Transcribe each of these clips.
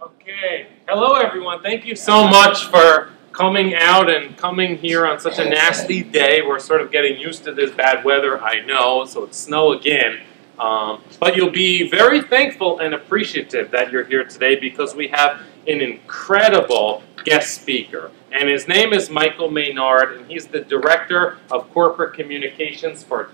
Okay. Hello, everyone. Thank you so much for coming out and coming here on such a nasty day. We're sort of getting used to this bad weather, I know, so it's snow again. Um, but you'll be very thankful and appreciative that you're here today because we have an incredible guest speaker. And his name is Michael Maynard, and he's the Director of Corporate Communications for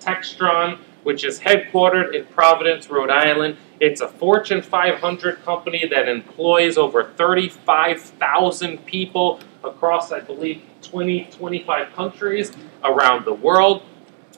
Textron, which is headquartered in Providence, Rhode Island. It's a Fortune 500 company that employs over 35,000 people across, I believe, 20, 25 countries around the world.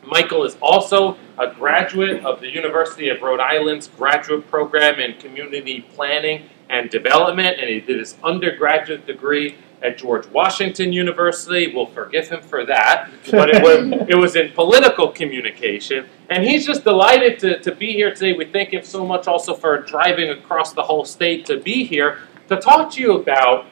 Michael is also a graduate of the University of Rhode Island's graduate program in community planning and development, and he did his undergraduate degree at George Washington University. We'll forgive him for that, but it was, it was in political communication. And he's just delighted to, to be here today. We thank him so much also for driving across the whole state to be here to talk to you about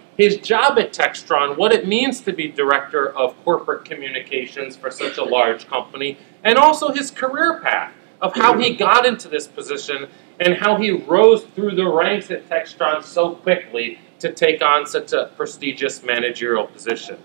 his job at Textron, what it means to be director of corporate communications for such a large company, and also his career path of how he got into this position and how he rose through the ranks at Textron so quickly to take on such a prestigious managerial position.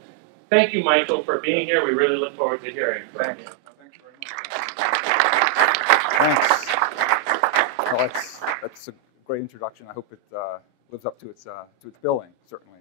Thank you, Michael, for being here. We really look forward to hearing from you. Thanks. Well, that's, that's a great introduction. I hope it uh, lives up to its, uh, to its billing, certainly.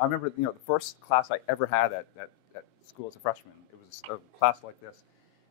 I remember, you know, the first class I ever had at, at, at school as a freshman, it was a class like this,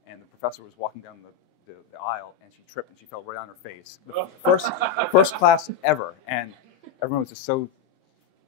and the professor was walking down the, the, the aisle, and she tripped and she fell right on her face. The first, first class ever, and everyone was just so,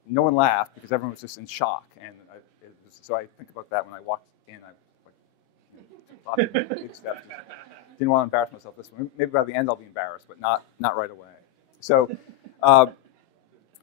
no one laughed because everyone was just in shock. And I, was, so I think about that when I walked in, I like, you know, big steps. Didn't want to embarrass myself this way. Maybe by the end I'll be embarrassed, but not, not right away. So, uh,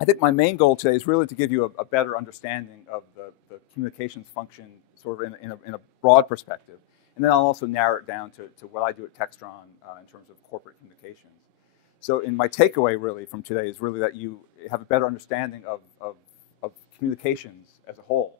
I think my main goal today is really to give you a, a better understanding of the, the, communications function sort of in, in, a, in, a, broad perspective. And then I'll also narrow it down to, to what I do at Textron uh, in terms of corporate communications. So in my takeaway really from today is really that you have a better understanding of, of, of communications as a whole.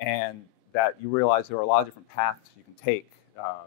And that you realize there are a lot of different paths you can take uh,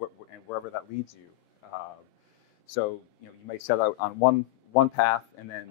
wh and wherever that leads you. Uh, so you know you may set out on one one path and then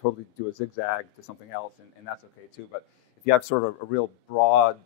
totally do a zigzag to something else, and, and that's okay too. But if you have sort of a, real broad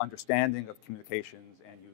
understanding of communications and you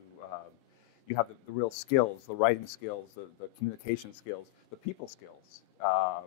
you have the, the, real skills, the writing skills, the, the communication skills, the people skills, uh,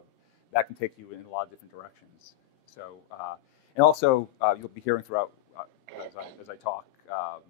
that can take you in a lot of different directions. So, uh, and also uh, you'll be hearing throughout uh, as I, as I talk um,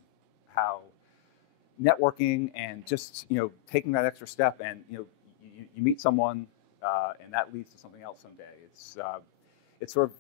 how networking and just you know taking that extra step and you know you, you meet someone uh, and that leads to something else someday. It's it's sort of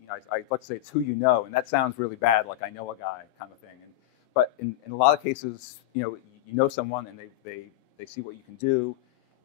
you know I, I like to say it's who you know, and that sounds really bad, like I know a guy kind of thing. And but in, in a lot of cases, you know, you know someone and they they they see what you can do,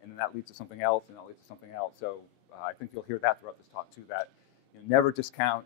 and then that leads to something else, and that leads to something else. So uh, I think you'll hear that throughout this talk too. That you know, never discount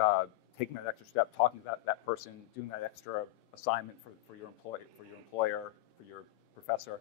uh, taking that extra step, talking to that, that person, doing that extra assignment for, for your employee, for your employer, for your professor,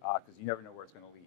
because uh, you never know where it's going to lead.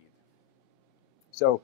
So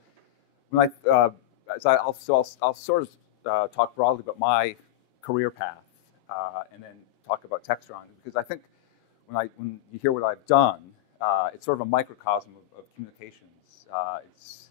when I, uh, as I will so I'll, I'll, sort of uh, talk broadly about my career path uh, and then talk about Textron because I think when I when you hear what I've done, uh, it's sort of a microcosm of, of communications. Uh, it's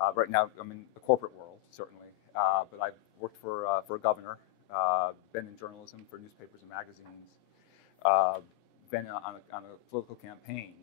uh, right now I'm in the corporate world certainly, but I've worked for for a governor, been in journalism for newspapers and magazines, been on a, on a political campaign.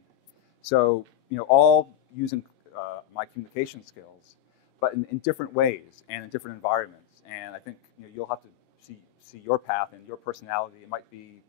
So you know all using uh, my communication skills, but in, in, different ways and in different environments. And I think you know, you'll have to see, see your path and your personality. It might be,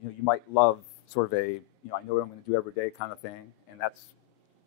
you know, you might love sort of a, you know, I know what I'm going to do every day kind of thing, and that's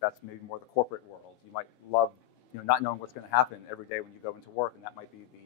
that's maybe more the corporate world. You might love, you know, not knowing what's going to happen every day when you go into work, and that might be the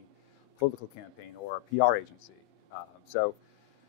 political campaign or a PR agency. Um, so,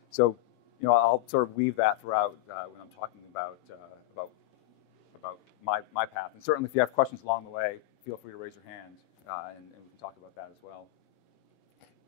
so you know, I'll sort of weave that throughout uh, when I'm talking about uh, about my, my path. And certainly if you have questions along the way, feel free to raise your hand uh, and, and, we can talk about that as well.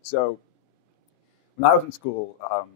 So when I was in school, um,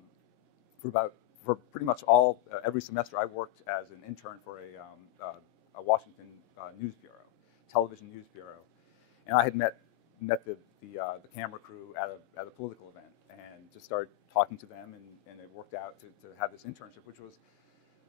for about for pretty much all uh, every semester, I worked as an intern for a, um, uh, a Washington uh, news bureau, television news bureau, and I had met met the the, uh, the camera crew at a at a political event and just started talking to them, and, and it worked out to, to have this internship, which was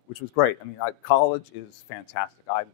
which was great. I mean, I, college is fantastic. I,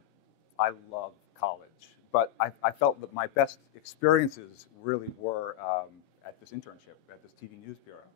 I love college, but I, I, felt that my best experiences really were um, at this internship at this TV News Bureau.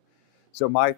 So my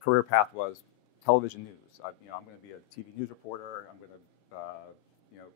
career path was television news. I, you know, I'm going to be a TV news reporter. I'm going to, uh, you know,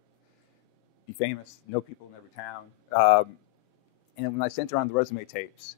be famous, know people in every town. Um, and when I sent around the resume tapes,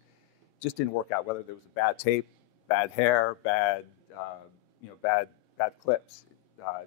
just didn't work out. Whether there was a bad tape, bad hair, bad, uh, you know, bad, bad clips, uh,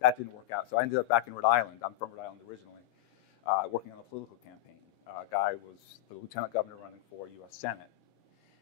that didn't work out. So I ended up back in Rhode Island. I'm from Rhode Island originally, uh, working on a political campaign. A guy was the lieutenant governor running for U.S. Senate,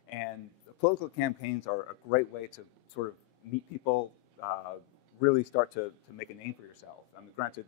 and political campaigns are a great way to sort of meet people, uh, really start to, to make a name for yourself. I mean, granted,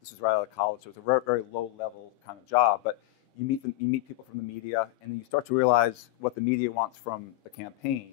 this was right out of college, so it's a very, very low level kind of job, but you meet, them, you meet people from the media, and then you start to realize what the media wants from the campaign,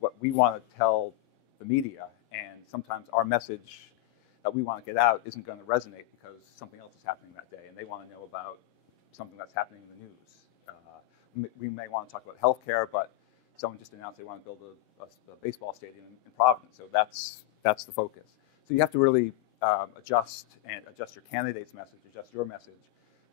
what we want to tell the media, and sometimes our message that we want to get out isn't going to resonate because something else is happening that day, and they want to know about something that's happening in the news. Uh, we may want to talk about healthcare, but someone just announced they want to build a, a, a baseball stadium in, in, Providence, so that's that's the focus. So you have to really um, adjust and adjust your candidate's message, adjust your message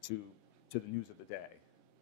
to to the news of the day.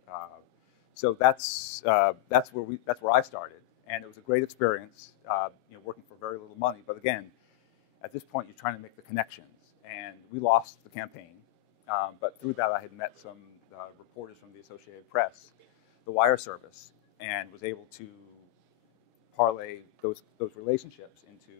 Uh, so that's uh, that's where we that's where I started, and it was a great experience. Uh, you know, working for very little money, but again, at this point, you're trying to make the connections. And we lost the campaign, um, but through that, I had met some uh, reporters from the Associated Press, the wire service, and was able to parlay those those relationships into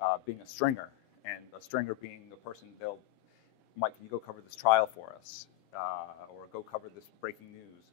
uh, being a stringer, and a stringer being the person they'll, Mike, can you go cover this trial for us, uh, or go cover this breaking news?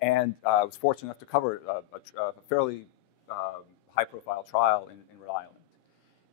And uh, I was fortunate enough to cover a, a, a fairly um, high-profile trial in, in, Rhode Island,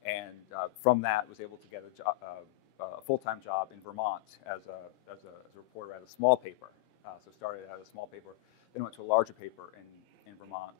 and uh, from that was able to get a, job uh, a full-time job in Vermont as a, as a, as a reporter at a small paper. Uh, so started at a small paper, then went to a larger paper in, in Vermont.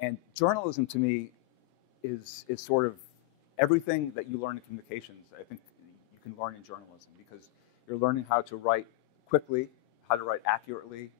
And journalism to me is, is sort of everything that you learn in communications, I think you can learn in journalism because you're learning how to write quickly, how to write accurately,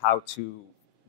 how to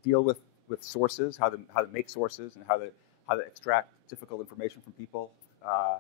deal with, with sources, how to, how to make sources, and how to, how to extract difficult information from people. Uh,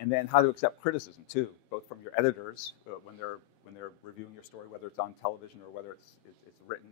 and then how to accept criticism too, both from your editors uh, when they're when they're reviewing your story, whether it's on television or whether it's it's, it's written,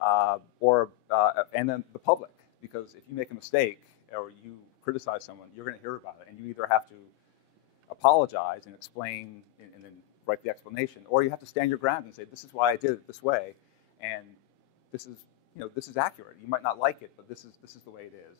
uh, or uh, and then the public, because if you make a mistake or you criticize someone, you're going to hear about it, and you either have to apologize and explain and, and then write the explanation, or you have to stand your ground and say, "This is why I did it this way," and this is you know this is accurate. You might not like it, but this is this is the way it is.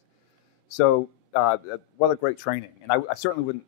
So uh, what a great training, and I, I certainly wouldn't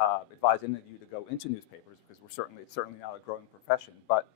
uh, advise any of you to go into newspapers because we're certainly it's certainly not a growing profession. But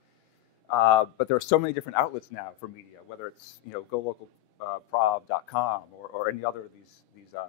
uh, but there are so many different outlets now for media, whether it's you know golocalprov.com uh, or, or any other of these these uh,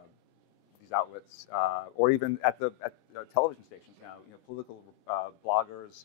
these outlets, uh, or even at the at television stations now. You know, political uh, bloggers,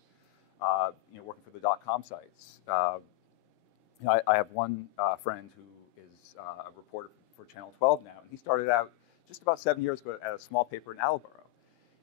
you know, working for the dot .com sites. You know, I, I, have one friend who is a reporter for Channel 12 now, and he started out just about seven years ago at a small paper in Attleboro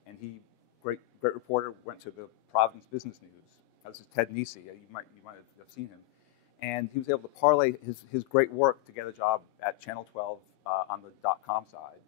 and he, great great reporter, went to the Providence Business News. This is Ted Nesi. You might you might have seen him, and he was able to parlay his his great work to get a job at Channel 12 uh, on the dot com side,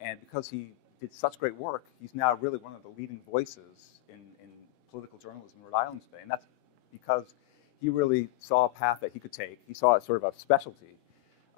and because he did such great work, he's now really one of the leading voices in, in political journalism in Rhode Island today, and that's because he really saw a path that he could take. He saw it sort of a specialty,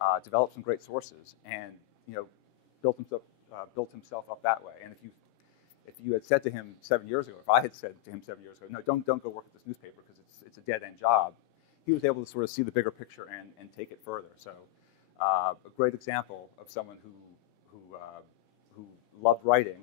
uh, developed some great sources, and you know, built himself uh, built himself up that way. And if you if you had said to him seven years ago, if I had said to him seven years ago, no, don't, don't go work at this newspaper because it's, it's a dead end job, he was able to sort of see the bigger picture and, and take it further. So, uh, a great example of someone who, who, uh, who loved writing,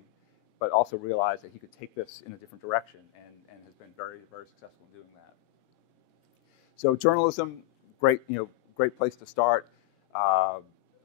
but also realized that he could take this in a different direction and, and has been very, very successful in doing that. So, journalism, great, you know, great place to start. Uh,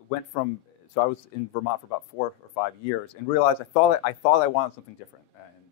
went from so I was in Vermont for about four or five years and realized I thought I, I thought I wanted something different, and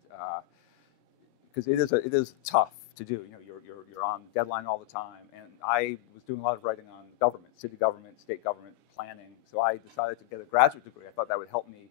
because uh, it is it is tough to do. You know, you're, you're you're on deadline all the time, and I was doing a lot of writing on government, city government, state government planning. So I decided to get a graduate degree. I thought that would help me,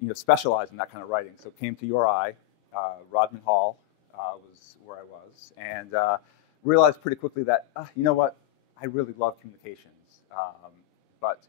you know, specialize in that kind of writing. So came to URI, uh, Rodman Hall uh, was where I was, and uh, realized pretty quickly that uh, you know what, I really love communications, um, but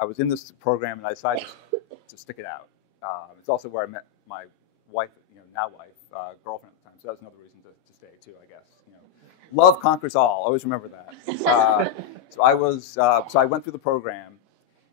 I was in this program and I decided to stick it out. Um, it's also where I met my wife, you know, now wife, uh, girlfriend at the time. So that was another reason to, to Day too, I guess. You know, love conquers all. Always remember that. Uh, so I was, uh, so I went through the program,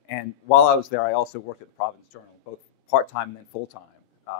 and while I was there, I also worked at the Providence Journal, both part time and then full time, uh,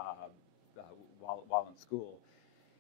uh, while while in school.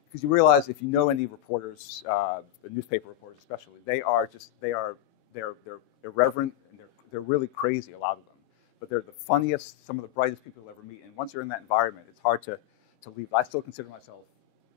Because you realize if you know any reporters, uh, the newspaper reporters especially, they are just they are they're they're irreverent and they're they're really crazy. A lot of them but they're the funniest, some of the brightest people you'll ever meet. And once you're in that environment, it's hard to, to leave. I still consider myself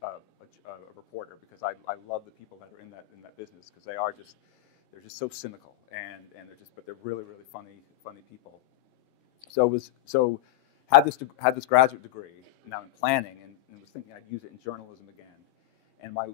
uh, a, a, reporter because I, I love the people that are in that in that business because they are just they're just so cynical and and they're just but they're really really funny funny people. So was so had this had this graduate degree now in planning and, and was thinking I'd use it in journalism again. And my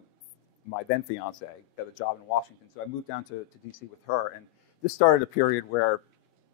my then fiance got a job in Washington, so I moved down to, to DC with her. And this started a period where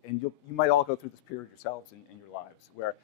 and you you might all go through this period yourselves in, in your lives, where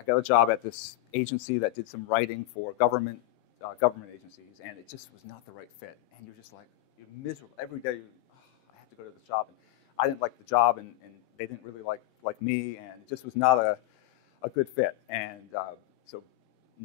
I got a job at this agency that did some writing for government uh, government agencies, and it just was not the right fit. And you're just like you're miserable every day. Oh, I have to go to this job, and I didn't like the job, and, and they didn't really like like me, and it just was not a a good fit. And uh, so,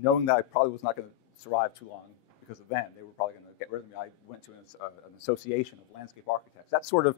knowing that I probably was not going to survive too long because of them, they were probably going to get rid of me. I went to an, uh, an association of landscape architects. That's sort of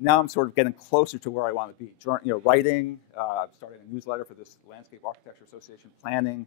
now I'm sort of getting closer to where I want to be. You know, writing, uh, starting a newsletter for this Landscape Architecture Association, planning,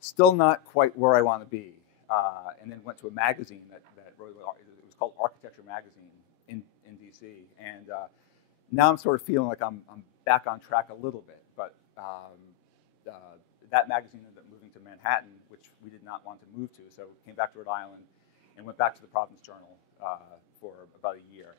still not quite where I want to be. Uh, and then went to a magazine that, that really, it was called Architecture Magazine in, in DC. And uh, now I'm sort of feeling like I'm, I'm back on track a little bit. But um, uh, that magazine Manhattan, which we did not want to move to. So came back to Rhode Island and went back to the Providence Journal uh, for about a year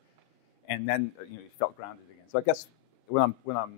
and then uh, you know you felt grounded again. So I guess when I'm when I'm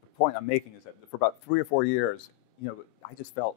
the point I'm making is that for about three or four years, you know, I just felt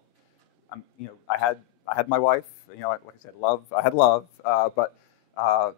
I'm you know I had I had my wife, you know, like I said, love I had love, uh, but uh,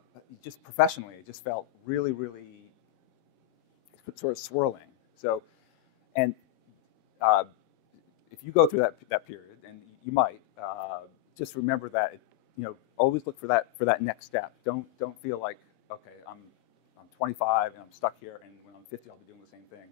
just professionally, it just felt really really sort of swirling. So, and uh, if you go through that that period, you might, uh, just remember that you know always look for that for that next step. Don't don't feel like okay, I'm I'm 25 and I'm stuck here, and when I'm 50, I'll be doing the same thing.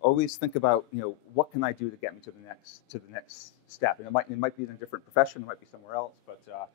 Always think about, you know, what can I do to get me to the next to the next step? And it might it might be in a different profession, it might be somewhere else, but uh,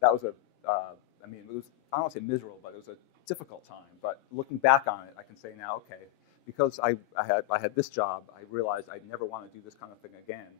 that was a, uh, I mean, it was I don't want to say miserable, but it was a difficult time. But looking back on it, I can say now, okay, because I, I had I had this job, I realized I never want to do this kind of thing again.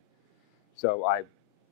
So I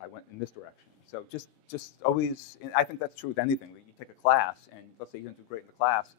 I went in this direction. So just just always, I think that's true with anything. You take a class, and let's say you don't do great in the class,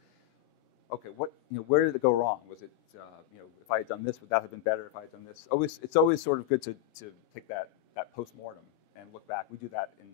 okay, what you know, where did it go wrong? Was it uh, you know, if I had done this, would that have been better? If I had done this, always it's always sort of good to to take that that post mortem and look back. We do that in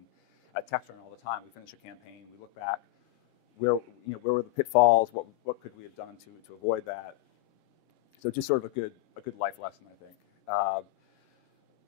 at Textron all the time. We finish a campaign, we look back, where you know where were the pitfalls? What what could we have done to to avoid that? So just sort of a good a good life lesson, I think. Uh,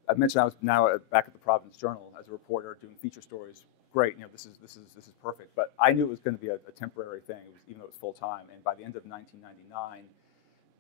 I mentioned I was now back at the Providence Journal as a reporter doing feature stories great, you know, this is this is this is perfect. But I knew it was going to be a, a temporary thing, was, even though it was full time. And by the end of 1999,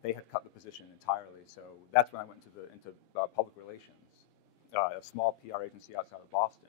they had cut the position entirely. So that's when I went into the into uh, public relations, uh, a small PR agency outside of Boston.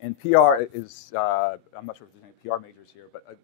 And PR is uh, I'm not sure if there's any PR majors here, but a,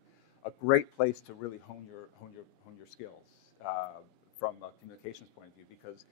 a great place to really hone your hone your hone your skills uh, from a communications point of view because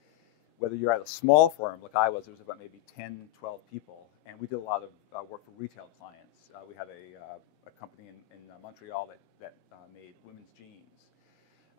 whether you're at a small firm like I was, there was about maybe 10, 12 people, and we did a lot of uh, work for retail clients. Uh, we had a, uh, a company in, in uh, Montreal that, that uh, made women's jeans.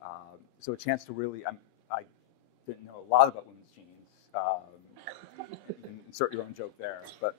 Um, so a chance to really, I'm, I did not know a lot about women's jeans. Um, insert your own joke there, but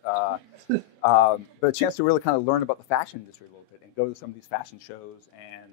um, but a chance to really kind of learn about the fashion industry a little bit and go to some of these fashion shows and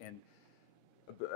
and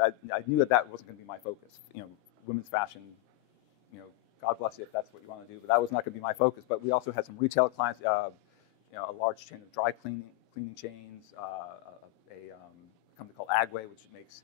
I, I, knew that that wasn't going to be my focus. You know, women's fashion you know, God bless you if that's what you want to do, but that was not going to be my focus. But we also had some retail clients, uh, you know, a large chain of dry cleaning cleaning chains, uh, a, a um, company called Agway, which makes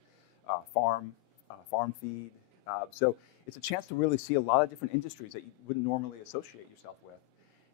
uh, farm uh, farm feed. Uh, so it's a chance to really see a lot of different industries that you wouldn't normally associate yourself with,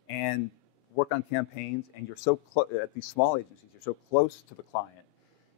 and work on campaigns. And you're so close at these small agencies, you're so close to the client.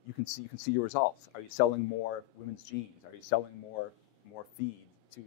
You can see you can see your results. Are you selling more women's jeans? Are you selling more more feed to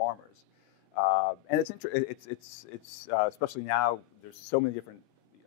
farmers. Uh, and it's, it's, it's, it's uh, especially now, there's so many different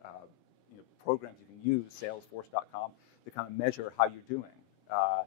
uh, you know, programs you can use, salesforce.com, to kind of measure how you're doing. Uh,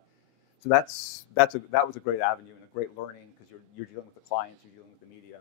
so that's, that's a, that was a great avenue and a great learning because you're, you're dealing with the clients, you're dealing with the media.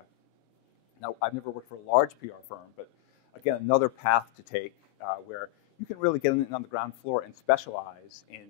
Now, I've never worked for a large PR firm, but again, another path to take uh, where you can really get in on the ground floor and specialize in,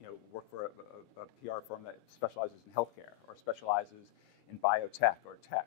you know, work for a, a, a PR firm that specializes in healthcare or specializes in biotech or tech,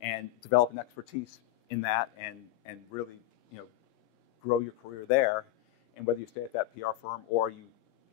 and develop an expertise in that and and really, you know, grow your career there. And whether you stay at that PR firm or you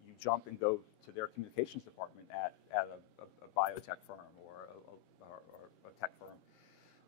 you jump and go to their communications department at, at a, a, a biotech firm or a, or, a tech firm,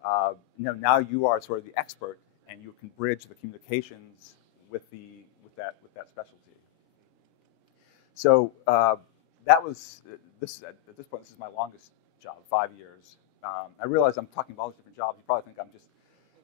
uh, you know, now you are sort of the expert and you can bridge the communications with the with that with that specialty. So uh, that was this at this point. This is my longest job, five years. Um, I realize I'm talking about all these different jobs. You probably think I'm just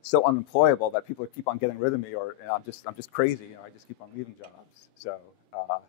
so unemployable that people keep on getting rid of me, or I'm just I'm just crazy. You know, I just keep on leaving jobs. So, uh,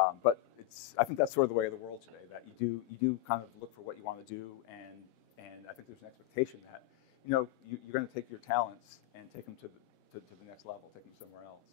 um, but it's I think that's sort of the way of the world today. That you do you do kind of look for what you want to do, and and I think there's an expectation that you know you, are going to take your talents and take them to the to, to the next level, take them somewhere else.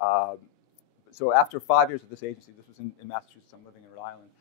Um, so after five years of this agency, this was in, in Massachusetts. I'm living in Rhode Island.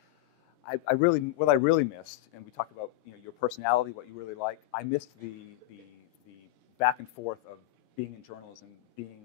I, I, really, what I really missed, and we talked about, you know, your personality, what you really like. I missed the the the back and forth of being in journalism, being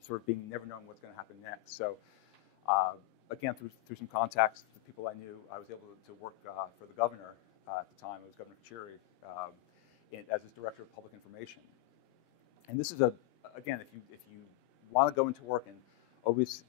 sort of being never knowing what's going to happen next. So, uh, again, through through some contacts, the people I knew, I was able to, work uh, for the governor uh, at the time. It was Governor Carcieri um, as his director of public information. And this is a again, if you if you want to go into work and always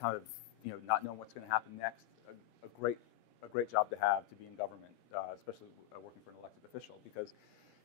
kind of you know not knowing what's going to happen next, a, a, great a great job to have to be in government, uh, especially uh, working for an elected official, because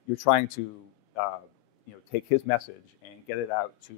you're trying to uh, you know take his message and get it out to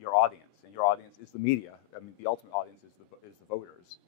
your audience, and your audience is the media. I mean, the ultimate audience is the is the voters.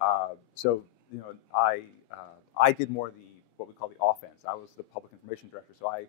Uh, so you know, I uh, I did more the what we call the offense. I was the public information director, so I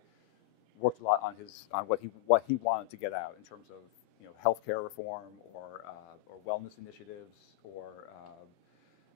worked a lot on his on what he what he wanted to get out in terms of you know healthcare reform or uh, or wellness initiatives or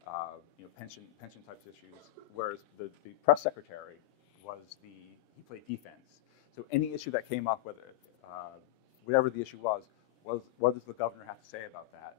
uh, you know pension pension types issues. Whereas the, the press secretary was the he played defense. So any issue that came up, whether uh, whatever the issue was, was what does the governor have to say about that?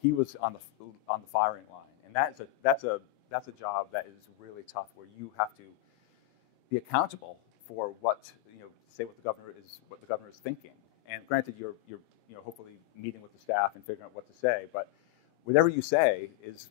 He was on the on the firing line, and that's a that's a that's a job that is really tough, where you have to be accountable for what you know, say what the governor is what the governor is thinking. And granted, you're you're you know hopefully meeting with the staff and figuring out what to say, but whatever you say is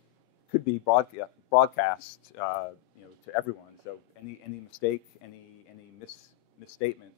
could be broadcast, broadcast uh, you know to everyone. So any any mistake, any any mis, misstatement,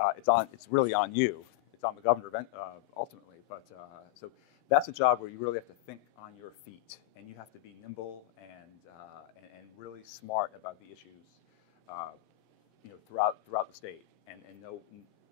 uh, it's on it's really on you. It's on the governor uh, ultimately. But uh, so that's a job where you really have to think on your feet, and you have to be nimble and uh, and, and, really smart about the issues you know, throughout throughout the state, and and know,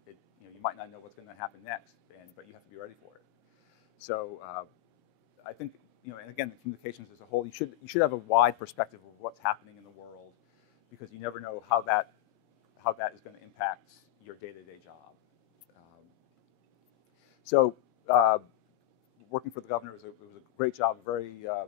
it, you know, you might not know what's going to happen next, and but you have to be ready for it. So I think you know, and again, the communications as a whole, you should you should have a wide perspective of what's happening in the world, because you never know how that how that is going to impact your day-to-day job. Um, so. Uh, working for the governor was a, was a great job, a very uh,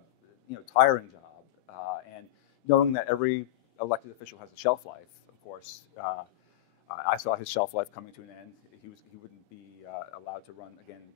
you know tiring job, uh, and knowing that every elected official has a shelf life, of course. Uh, I saw his shelf life coming to an end. He was he wouldn't be uh, allowed to run again in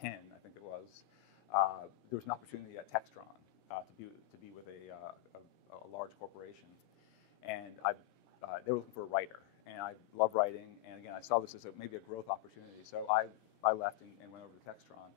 2010, I think it was. Uh, there was an opportunity at Textron uh, to be to be with a, uh, a, a large corporation, and I uh, they were looking for a writer, and I love writing. And again, I saw this as a, maybe a growth opportunity, so I I left and, and went over to Textron.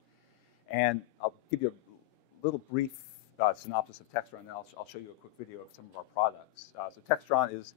And I'll give you a little brief uh, synopsis of Textron, and I'll, I'll, show you a quick video of some of our products. So Textron is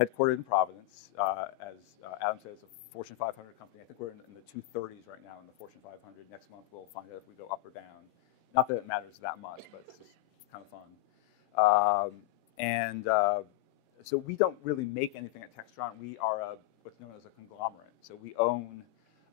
headquartered in Providence. As Adam said, it's a Fortune 500 company. I think we're in, in, the 230s right now in the Fortune 500. Next month we'll find out if we go up or down. Not that it matters that much, but it's just kind of fun. Um, and uh, so we don't really make anything at Textron. We are a, what's known as a conglomerate. So we own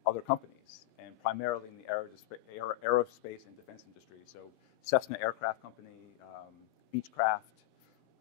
other companies, and primarily in the aerospace and defense industry. So Cessna Aircraft Company, um, Beechcraft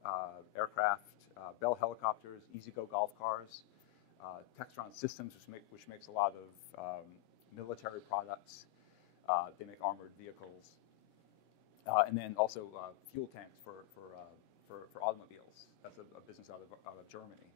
uh, Aircraft, uh, Bell Helicopters, E-Z-GO Golf Cars, uh, Textron Systems, which, make, which makes a lot of um, military products. Uh, they make armored vehicles. Uh, and then also uh, fuel tanks for, for, for, for, automobiles. That's a, a business out of, out of Germany.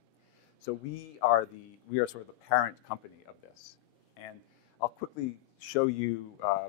So we are the we are sort of the parent company of this. And I'll quickly show you uh,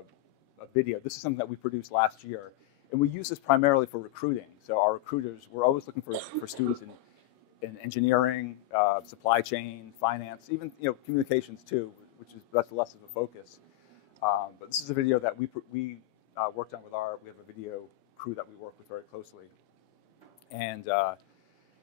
a video. This is something that we produced last year. And we use this primarily for recruiting. So our recruiters, we're always looking for, for students in in engineering, uh, supply chain, finance, even you know communications too, which is that's less of a focus. Um, but this is a video that we we uh, worked on with our we have a video crew that we work with very closely, and uh,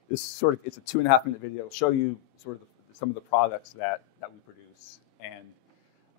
this sort of it's a two and a half minute video. It'll show you sort of the, some of the products that that we produce, and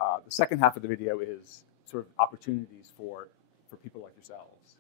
uh, the second half of the video is sort of opportunities for for people like yourselves.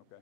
Okay.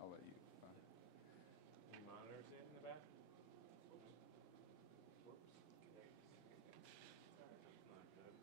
I'll let you. Uh, Any monitors in the back?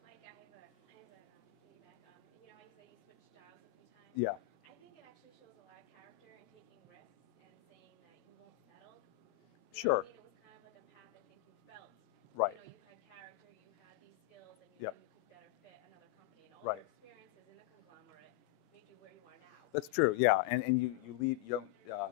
Mike, I have a, I have a um, feedback. Um, you know, how you say you switched jobs a few times. Yeah. I think it actually shows a lot of character in taking risks and saying that you won't settle. You Sure. what I mean? It was kind of like a path I think you felt. Right. You know, you had character, you had these skills, and you Yep. knew you could better fit another company. And all Right. your experiences in the conglomerate made you where you are now. That's true. Yeah, and and you you leave you don't uh,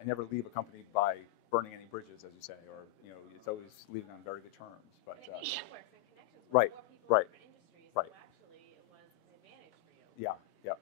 I never leave a company by burning any bridges, as you say, or you know it's always leaving on very good terms. But uh, networks and connections with Right, more people right, in right. So actually, it was an advantage for you. yeah, yeah,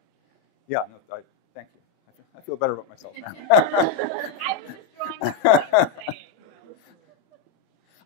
yeah. No, I thank you. I feel, I feel better about myself now. I was just drawing on what you were saying.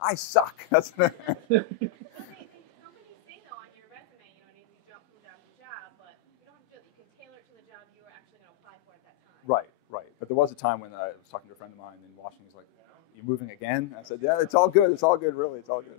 I suck. That's But they, they, companies say though on your resume, you know, and you jump from job to job, but you don't have to do that. You can tailor it to the job you were actually going to apply for at that time. right, right. But there was a time when I was talking to a friend of mine in Washington. He's like, "You're moving again?" I said, "Yeah, it's all good. It's all good. Really, it's all good."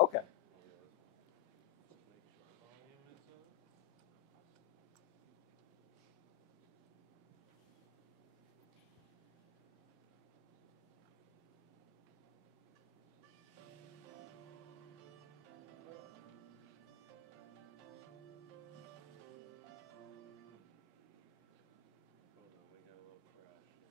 Okay.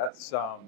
That's um,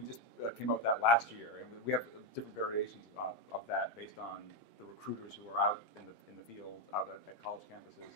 we just uh, came up with that last year, and we have different variations of, of that based on the recruiters who are out in the in the field, out at, at college campuses.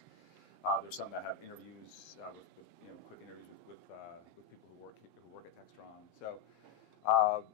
Uh, there's some that have interviews uh, with, with you know quick interviews with with, uh, with people who work who work at Textron. So uh,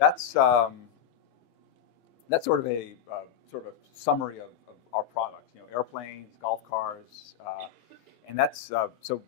that's um, that's sort of a uh, sort of summary of, of our product. You know, airplanes, golf cars, and that's so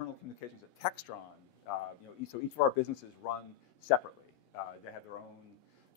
internal communications at Textron. Uh, you know, so each of our businesses run separately. Uh, they have their own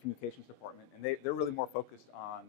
communications department, and they, they're really more focused on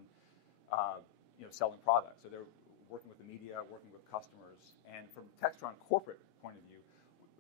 uh, you know selling products. So they're working with the media, working with customers, and from Textron corporate point of view,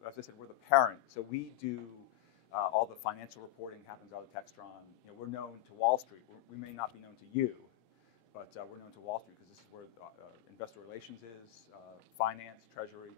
as I said, we're the parent. So we do uh, all the financial reporting happens out of Textron. You know, we're known to Wall Street. We're, we may not be known to you, but uh, we're known to Wall Street because this is where uh, investor relations is, finance, treasury,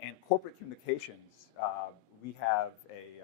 and corporate communications. Uh, we have a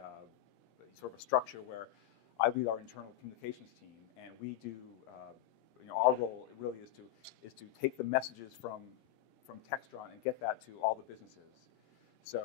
sort of a structure where I lead our internal communications team, and we do. you know, our role really is to is to take the messages from from Textron and get that to all the businesses. So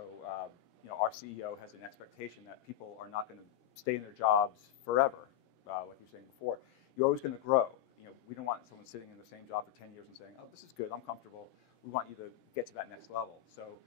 you know, our CEO has an expectation that people are not going to stay in their jobs forever, uh, like you were saying before. You're always going to grow. You know, we don't want someone sitting in the same job for 10 years and saying, "Oh, this is good. I'm comfortable." We want you to get to that next level. So,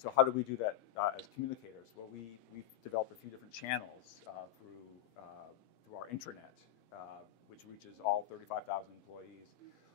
so how do we do that uh, as communicators? Well, we we've developed a few different channels uh, through uh, through our intranet, uh, which reaches all 35,000 employees.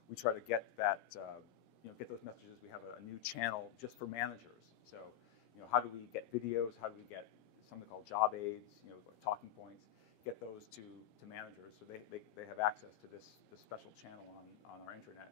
We try to get that. Uh, you know, get those messages. We have a, a new channel just for managers. So you know, how do we get videos? How do we get something called job aids, you know, talking points, get those to, to managers so they, they, they have access to this, this special channel on, on our intranet.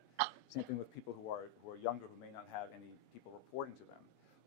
Same thing with people who are, who are younger who may not have any people reporting to them.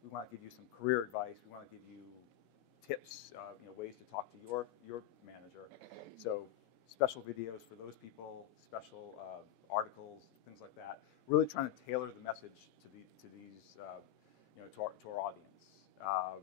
We want to give you some career advice. We want to give you tips, uh, you know, ways to talk to your, your manager. So special videos for those people, special uh, articles, things like that. Really trying to tailor the message to, the, to these, uh, you know, to our, to our audience. Uh,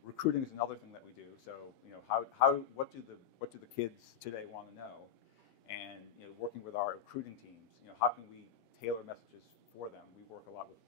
recruiting is another thing that we do. So, you know, how, how what do the what do the kids today want to know? And you know, working with our recruiting teams, you know, how can we tailor messages for them? We work a lot with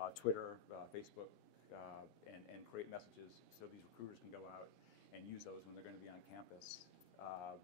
uh, Twitter, uh, Facebook, uh, and and create messages so these recruiters can go out and use those when they're going to be on campus. Uh,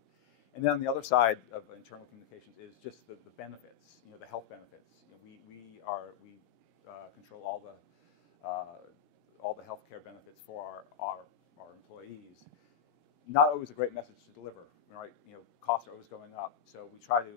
and then on the other side of internal communications is just the, the benefits, you know, the health benefits. You know, we we are we uh, control all the all the healthcare benefits for our, our, our employees. Not always a great message to deliver, right? You know, costs are always going up. So we try to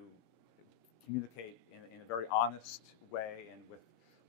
communicate in, in a very honest way and with,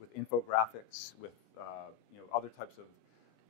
with infographics, with uh, you know, other types of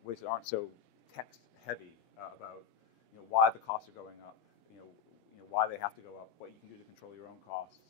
ways that aren't so text heavy uh, about you know, why the costs are going up, you know, you know, why they have to go up, what you can do to control your own costs.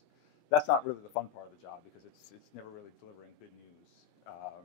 That's not really the fun part of the job because it's, it's never really delivering good news. Um,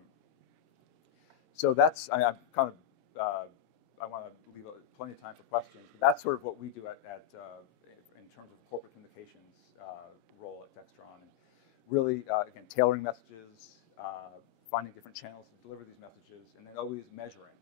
so that's I, am kind of uh, I want to leave plenty of time for questions. But that's sort of what we do at, at uh, in terms of corporate communications uh, role at Textron. And really, uh, again, tailoring messages, uh, finding different channels to deliver these messages, and then always measuring.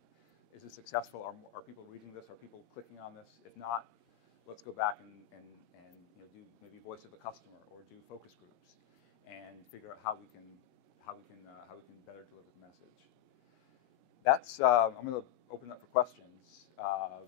Is it successful? Are, are people reading this? Are people clicking on this? If not, let's go back and, and, and you know, do maybe voice of the customer or do focus groups and figure out how we can how we can uh, how we can better deliver the message that's, uh, I'm going to open up for questions. Uh,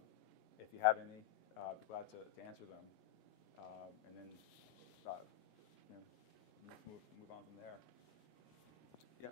if you have any, uh, I'd be glad to, to answer them. Uh, and then you know, move, move on from there. Yeah.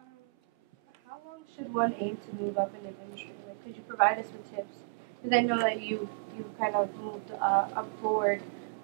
Um, how long should one aim to move up in the industry? Like, could you provide us with tips? Because I know that you you kind of moved uh, up forward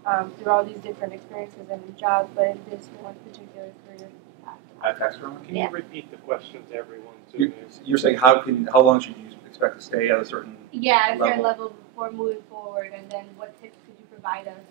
um, through all these different experiences and jobs, but in this one particular career path. At Textron? Can Yeah. you repeat the question to everyone too? You're, you're saying how can how long should you expect to stay at a certain? Yeah, a certain level. level before moving forward, and then what tips could you provide us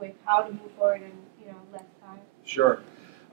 with how to move forward in you know less time? Sure.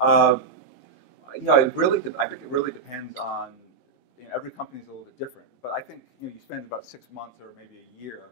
Um, you know, it really. I think it really depends on. You know, every company is a little bit different, but I think you know you spend about six months or maybe a year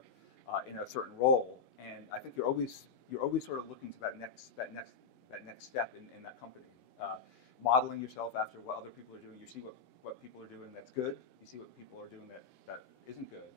uh, in a certain role, and I think you're always you're always sort of looking to that next that next that next step in, in that company. Uh, modeling yourself after what other people are doing. You see what, what people are doing that's good. You see what people are doing that, that isn't good.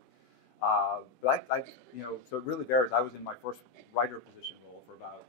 Uh, but I, I, you know, so it really varies. I was in my first writer position role for about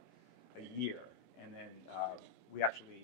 a year, and then uh, we actually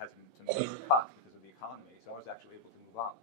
had some, major cuts because of the economy. So I was actually able to move up.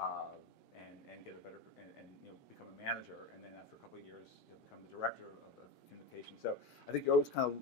Uh, and, and get a better and, and you know, become a manager, and then after a couple of years, you become the director of, of communication. So I think you're always kind of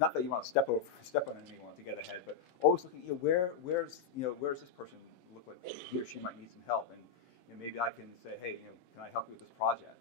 not that you want to step over, step on anyone to get ahead, but always looking, you know, where, where's, you know, where's this person look like he or she might need some help, and you know, maybe I can say, hey, you know, can I help you with this project?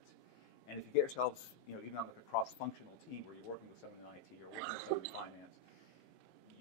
And if you get yourselves, you know, even on like a cross-functional team where you're working with someone in IT or working with someone in finance,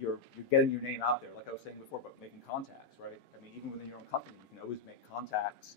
you're you're getting your name out there. Like I was saying before but making contacts, right? I mean, even within your own company, you can always make contacts,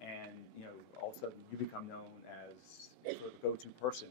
and you know, all of a sudden you become known as sort of the go-to person.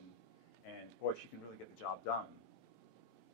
And boy, she can really get the job done.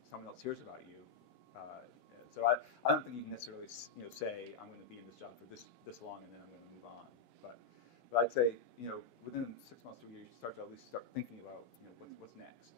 Someone else hears about you. Uh, so I, I don't think you can necessarily you know say I'm going to be in this job for this this long and then I'm going to move on. But but I'd say you know within six months to a year, you start to at least start thinking about you know what's what's next.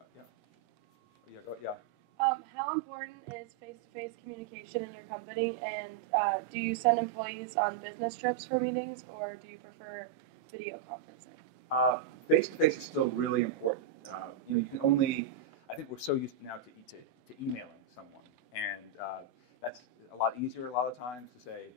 Uh, yeah. Yeah. Go, yeah. Um, how important is face-to-face communication in your company, and uh, do you send employees on business trips for meetings, or do you prefer video conferencing? Uh, Face-to-face is still really important. Uh, you know, you can only, I think we're so used now to, to, to emailing someone, and uh, that's a lot easier a lot of times to say,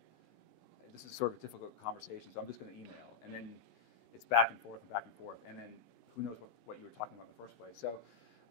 this is sort of a difficult conversation, so I'm just going to email, and then it's back and forth and back and forth, and then who knows what, what you were talking about in the first place. So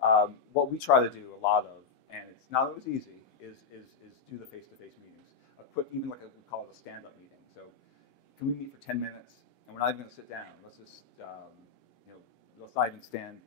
um, what we try to do a lot of, and it's not always easy, is, is, is do the face-to-face meetings. A quick, even like a, we call it a stand-up meeting. So can we meet for 10 minutes? And we're not even going to sit down. Let's just, um, you know, let's not even stand.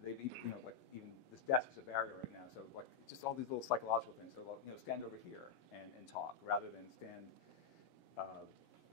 They've even, you know, like even this desk is a barrier right now. So like just all these little psychological things. So you know, stand over here and, and talk rather than stand, uh,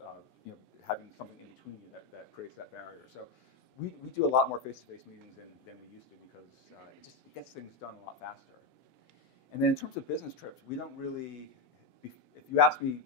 uh, you know, having something in between you that, that creates that barrier. So we, we do a lot more face-to-face meetings than, than we used to because uh, it just it gets things done a lot faster. And then in terms of business trips, we don't really. If you asked me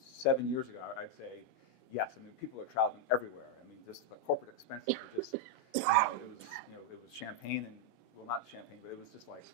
seven years ago, I'd say yes. I mean, people are traveling everywhere. I mean, just the corporate expenses were just. You know, it was you know it was champagne and well not champagne, but it was just like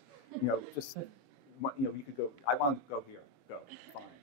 you know just you know you could go. I want to go here, go fine.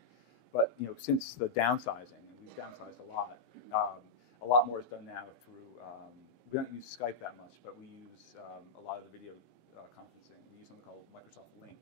But you know since the downsizing, and we've downsized a lot. Um, a lot more is done now. Um, we don't use Skype that much, but we use um, a lot of the video uh, conferencing. We use something called Microsoft Lync,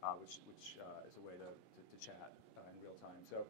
uh, which which uh, is a way to, to, to chat uh, in real time. So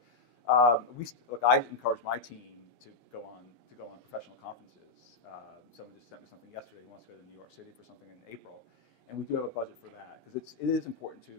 um, we look. I encourage my team to go on to go on professional conferences. Uh, someone just sent me something yesterday. He wants to go to New York City for something in April, and we do have a budget for that because it's it is important to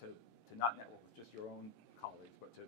to to not network with just your own colleagues, but to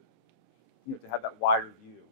you know to have that wider view.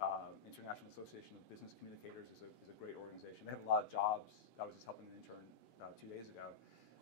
Uh, International Association of Business Communicators is a, is a great organization. They have a lot of jobs. I was just helping an intern uh, two days ago.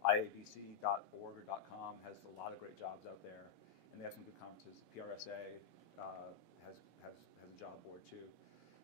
IABC.org or .com has a lot of great jobs out there, and they have some good conferences. PRSA uh, has, has has a job board too.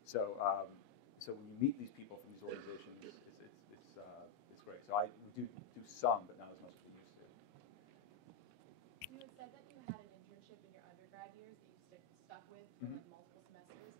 So um, so when you meet these people from these organizations, it's it's it's, uh, it's great. So I we do do some, but not as much as we used to. You had said that you had an internship in your undergrad years that you stick, stuck with for Mhm. like multiple semesters.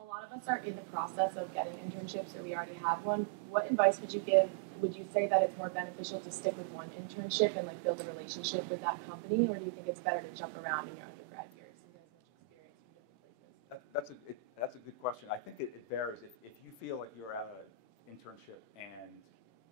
A lot of us are in the process of getting internships or we already have one. What advice would you give? Would you say that it's more beneficial to stick with one internship and like build a relationship with that company, or do you think it's better to jump around in your undergrad years and get as much experience from different places? That, that's a it, that's a good question. I think it, it varies. If, if you feel like you're at an internship and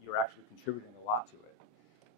you're actually contributing a lot to it,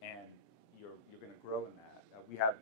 and you're you're going to grow in that. Uh, we have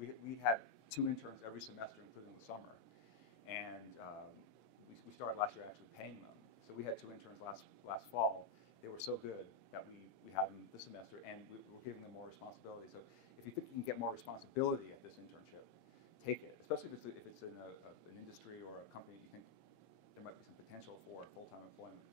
we we had two interns every semester, including the summer, and we started last year actually paying them. So we had two interns last last fall. They were so good that we, we had them this semester, and we, we're giving them more responsibility. So if you think you can get more responsibility at this internship, take it. Especially if it's if it's in a, a, an industry or a company you think there might be some potential for full time employment.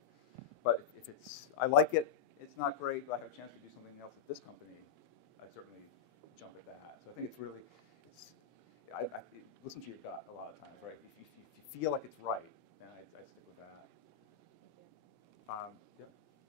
But if it's I like it, it's not great. But I have a chance to do something else at this company. I'd certainly jump at that. So I think it's really it's I, I listen to your gut a lot of times, right? If you, if you feel like it's right, then I, I stick with that. Um, yeah.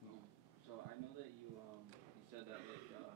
Um, So I know that you um you said that like uh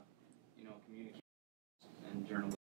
you know communication and journalism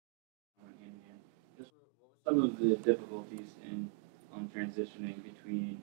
went hand in hand. Just what were some of the difficulties in um transitioning between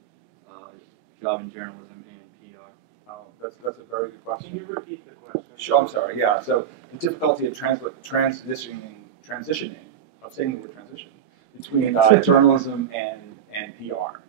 uh job in journalism and PR? Oh, that's that's a very good question. Can you repeat the question? Sure, I'm sorry. Yeah. So the difficulty of transla- transitioning, transitioning, of saying the word transition between uh, journalism and and PR,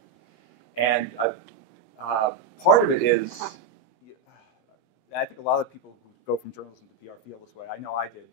and uh, uh, part of it is, I think a lot of people who go from journalism to PR feel this way. I know I did.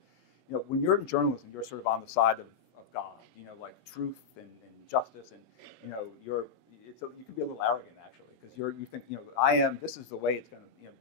You know, when you're in journalism, you're sort of on the side of, of God. you know, like truth and, and justice, and you know, you're it's a, you can be a little arrogant actually because you're you think you know I am this is the way it's going to you know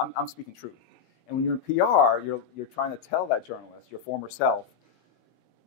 I'm, I'm speaking truth, and when you're in PR, you're you're trying to tell that journalist, your former self,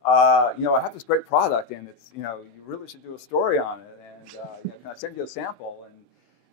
uh, you know, I have this great product, and it's you know you really should do a story on it, and uh, you know, can I send you a sample? And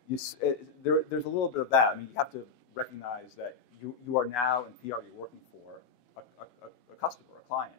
you, it, there, there's a little bit of that. I mean, you have to recognize that you, you are now in PR, you're working for a, a, a, customer, a client.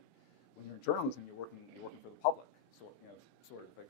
When you're in journalism, you're working you're working for the public, sort you know, sort of. Like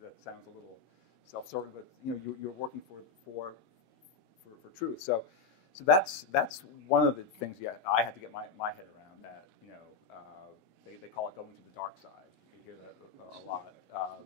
that sounds a little self-serving, but you know, you're, you're working for for for, for truth. So, so that's that's one of the things yeah, I had to get my, my head around. That you know, uh, they, they call it going to the dark side. You hear that a, a lot. Um,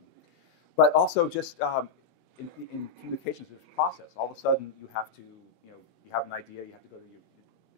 but also just um, in, in communications, there's a process. All of a sudden, you have to you know you have an idea. You have to go to your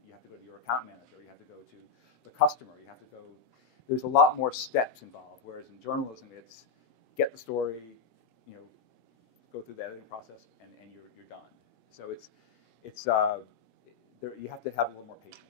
you have to go to your account manager. You have to go to the customer. You have to go. There's a lot more steps involved. Whereas in journalism, it's get the story, you know, go through the editing process, and, and you're, you're done. So it's it's uh, there, you have to have a little more patience.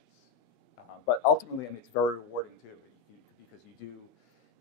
Uh, but ultimately, I mean, it's very rewarding too, because you do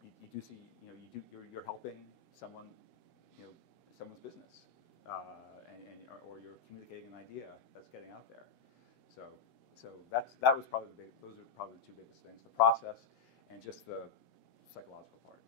you, you do see you know you do you're, you're helping someone someone's business, uh, and, and or, or you're communicating an idea that's getting out there. So so that's that was probably the big, those are probably the two biggest things: the process and just the psychological part.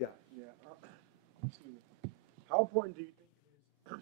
Yeah. uh, excuse me. How important do you think it is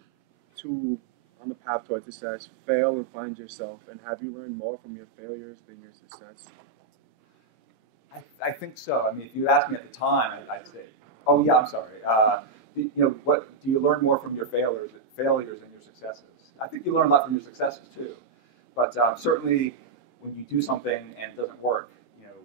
to, on the path towards success, fail and find yourself? And have you learned more from your failures than your success? I, I think so. I mean, if you asked me at the time, I, I'd say, oh yeah, I'm sorry. Uh, do, you know, what do you learn more from your failures, failures than your successes? I think you learn a lot from your successes too. But um, certainly, when you do something and it doesn't work, you know,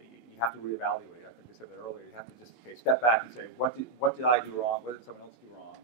you, you have to reevaluate. I think I said that earlier. You have to just okay, step back and say, what did what did I do wrong? What did someone else do wrong?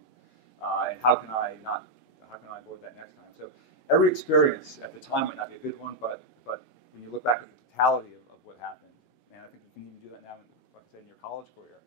Uh, and how can I not? How can I avoid that next time? So every experience at the time might not be a good one, but but when you look back at the totality of, of what happened, and I think you can even do that now, like I said, in your college career.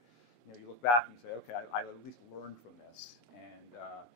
You know, you look back and you say, okay, I, I at least learned from this, and uh,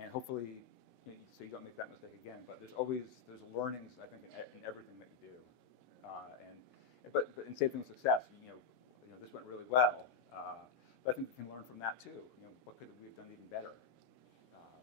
and hopefully, you know, so you don't make that mistake again. But there's always there's learnings, I think, in, in everything that you do, uh, and but, but in same thing with success. You know, you know, this went really well, uh, but I think we can learn from that too. You know, what could we have done even better? Uh,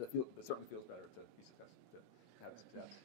that, feel, that certainly feels better to be successful, to have success.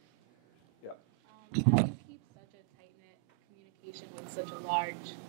Um, how do you keep such a tight knit communication with such a large?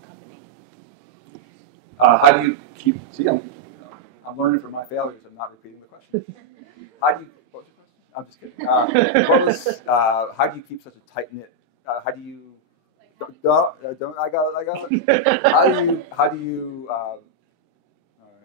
Uh, how do you keep? See, I'm, I'm learning from my failures. I'm not repeating the question. how do you? What was your question? I'm just kidding. Uh, what was? Uh, how do you keep such a tight knit? Uh, how do you? How do Don't, you- uh, don't I got it? I got it. how do you? How do you? Um,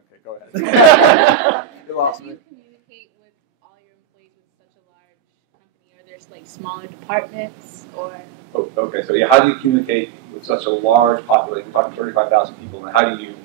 okay, go ahead. you How lost do me. you communicate with all your employees with such a large company? Are there like smaller departments or? Oh, okay, so yeah, how do you communicate with such a large population? We're talking 35,000 people, and how do you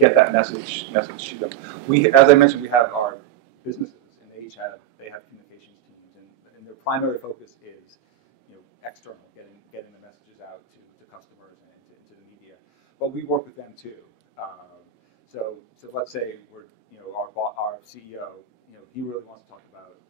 get that message message to them? We, as I mentioned, we have our businesses, and they each have they have communications teams, and, and their primary focus is you know external, getting getting the messages out to, to customers and to, to the media. But we work with them too. Um, so so let's say we're you know our our CEO, you know he really wants to talk about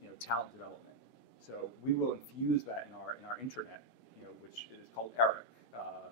you know talent development. So we will infuse that in our in our intranet, you know, which is called Eric, uh,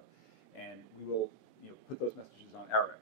and we will you know put those messages on Eric,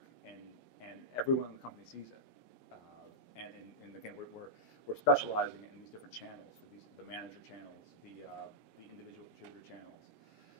everyone in the company sees it. Uh, and, and and again, we're, we're we're specializing in these different channels, these the manager channels, the uh, the individual contributor channels.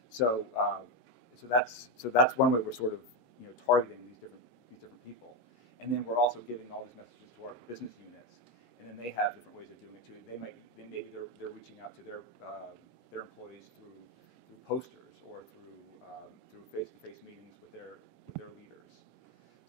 So uh, so that's so that's one way we're sort of you know targeting these different these different people, and then we're also giving all these messages to our business units, and then they have different ways of doing it too. They might they maybe they're they're reaching out to their uh, their employees through through posters or through um, through face to face meetings with their with their leaders.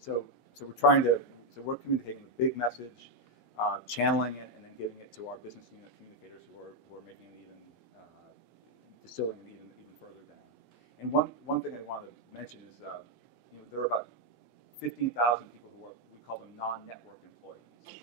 So so we're trying to so we're communicating a big message, uh, channeling it, and then giving it to our business unit communicators who are who are making it even uh, distilling it even even further down. And one one thing I wanted to mention is uh, you know there are about fifteen thousand people who work we call them non-network employees.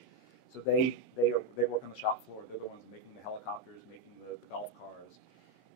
So they they are, they work on the shop floor. They're the ones making the helicopters, making the, the golf cars,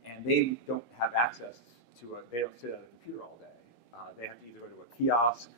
and they don't have access to a. They don't sit at a computer all day. Uh, they have to either go to a kiosk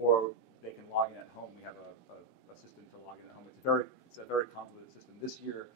or they can log in at home. We have a, a, a system to log in at home. It's very it's a very convoluted system. This year,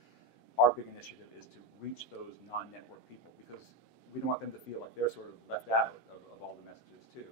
our big initiative is to reach those non-network people because we don't want them to feel like they're sort of left out of, of of all the messages too.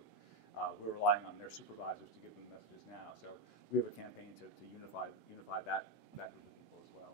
Uh, we're relying on their supervisors to give them the messages now. So we have a campaign to, to unify unify that that group of people as well.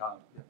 Um, yeah.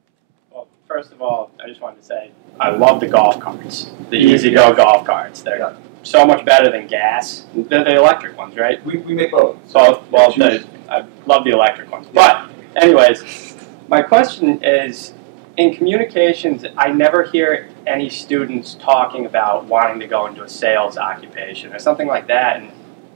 Well, first of all, I just wanted to say I love the golf carts, the E-Z-GO golf carts. They're Yeah. So much better than gas. They're the electric ones, right? We, we make both. So, well, the, I love the electric ones. But, anyways, my question is in communications, I never hear any students talking about wanting to go into a sales occupation or something like that. And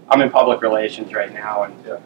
I'm in public relations right now, and Yeah.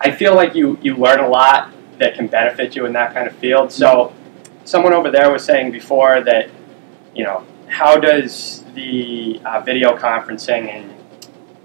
I feel like you, you learn a lot that can benefit you in that kind of field. So, someone over there was saying before that, you know, how does the uh, video conferencing and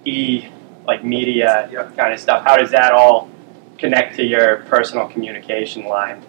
e like media Yeah. kind of stuff, how does that all connect to your personal communication line?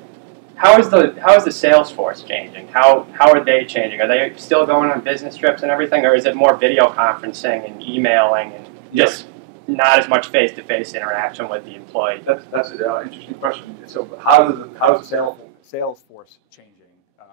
How is the how is the sales force changing? How how are they changing? Are they still going on business trips and everything, or is it more video conferencing and emailing and just not as much face to face interaction with the employee? That's that's an uh, interesting question. So how does the, how is the sales sales force changing? Uh,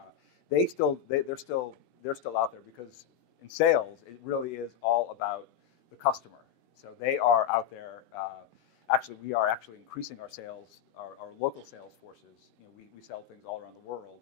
they still they, they're still they're still out there because in sales it really is all about the customer. So they are out there. Uh, actually, we are actually increasing our sales, our, our local sales forces. You know, we, we sell things all around the world,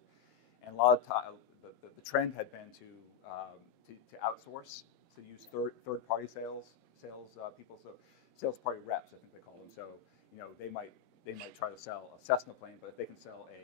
and a lot of time the, the, the trend had been to um, to, to outsource to use third third party sales sales uh, people. So sales party reps, I think they call them. So you know, they might they might try to sell a Cessna plane, but if they can sell a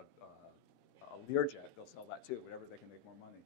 a, a, a Learjet, they'll sell that too. Whatever they can make more money.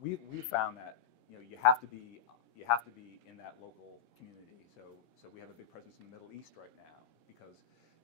We we found that you know you have to be you have to be in that local community. So so we have a big presence in the Middle East right now because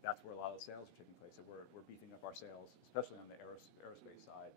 that's where a lot of the sales are taking place. So we're, we're beefing up our sales, especially on the aeros, aerospace side.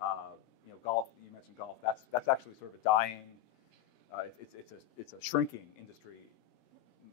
Uh, you know, golf. You mentioned golf. That's that's actually sort of a dying. Uh, it's it's a it's a shrinking industry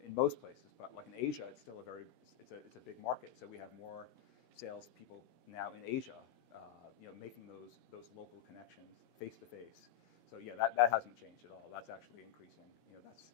in most places, but like in Asia, it's still a very it's a it's a big market. So we have more salespeople now in Asia, uh, you know, making those those local connections face to face. So yeah, that, that hasn't changed at all. That's actually increasing. You know, that's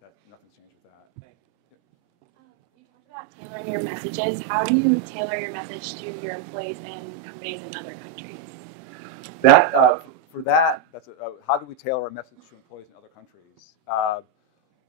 that nothing's changed with that. Um, you talked about tailoring your messages. How do you tailor your message to your employees and companies in other countries? That uh, for that, that's a, uh, how do we tailor our message to employees in other countries? Uh,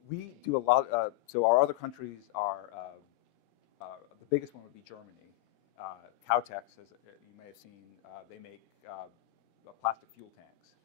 we do a lot. Uh, so our other countries are uh, uh, the biggest one would be Germany. Uh, Kautex, have seen, uh, they make uh, plastic fuel tanks.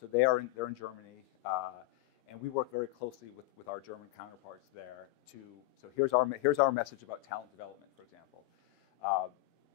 So they are in, they're in Germany, uh, and we work very closely with, with our German counterparts there. To so here's our here's our message about talent development, for example. Uh,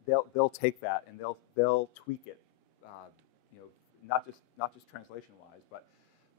they'll they'll take that and they'll they'll tweak it uh, you know, not just not just translation wise, but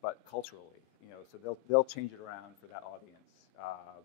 but culturally, you know, so they'll they'll change it around for that audience. Uh,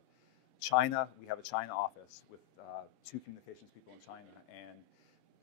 China, we have a China office with uh, two communications people in China, and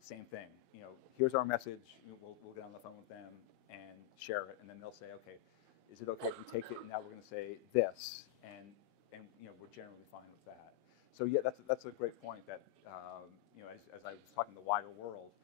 same thing. You know, here's our message. We'll we'll get on the phone with them and share it, and then they'll say, okay, is it okay if we take it and now we're going to say this, and and you know, we're generally fine with that. So yeah, that's that's a great point. That um, you know, as, as I was talking the wider world,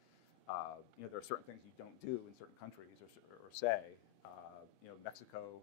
uh, you know, there are certain things you don't do in certain countries or, or say. Uh, you know, Mexico,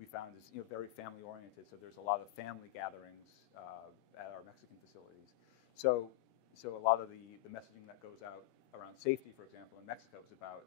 we found is you know very family oriented. So there's a lot of family gatherings uh, at our Mexican facilities. So so a lot of the the messaging that goes out around safety, for example, in Mexico is about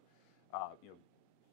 uh, you know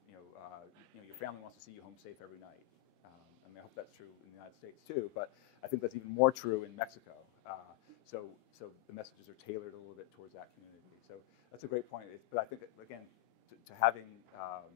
you know uh, you know your family wants to see you home safe every night. Um, I mean, I hope that's true in the United States too, but I think that's even more true in Mexico. Uh, so so the messages are tailored a little bit towards that community. So that's a great point. It's, but I think that, again, to, to having um,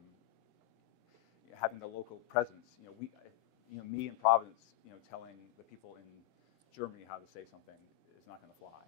having the local presence, you know, we, you know, me in Providence, you know, telling the people in Germany how to say something is not going to fly.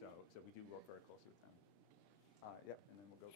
So so we do work very closely with them. Uh, yeah, and then we'll go.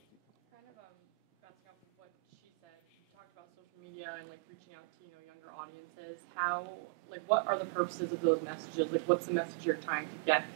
kind of um bouncing off of what she said, you talked about social media and like reaching out to you know younger audiences. How like what are the purposes of those messages? Like what's the message you're trying to get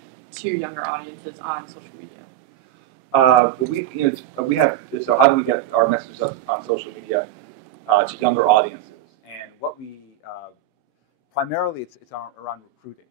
to younger audiences on social media? Uh, we, you know, it's- uh, we have, so how do we get our messages up on social media uh, to younger audiences? And what we, uh, primarily it's, it's around recruiting.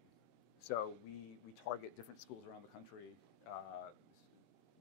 So we, we target different schools around the country uh,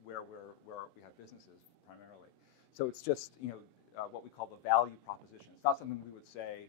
where, we're, where we have businesses primarily. So it's just, you know, uh, what we call the value proposition. It's not something we would say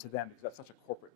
to them because that's such a corporate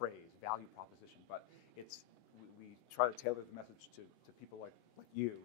phrase, value proposition, but it's, we, we try to tailor the message to, to people like, like you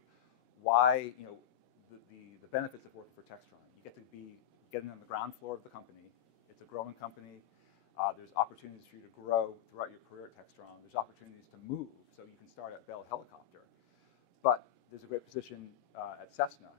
why you know the, the, the benefits of working for Textron. You get to be getting on the ground floor of the company. It's a growing company. Uh, there's opportunities for you to grow throughout your career at Textron. There's opportunities to move, so you can start at Bell Helicopter. But there's a great position uh, at Cessna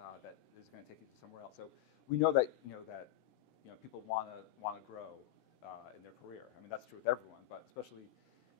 uh, that is going to take you to somewhere else. So we know that you know that you know people want to want to grow uh, in their career. I mean that's true with everyone, but especially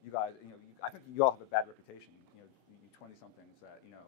you guys. You know, you, I think you all have a bad reputation. You know, you twenty somethings that you know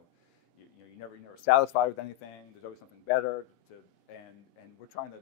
you, you know you never you're never satisfied with anything. There's always something better. To, and and we're trying to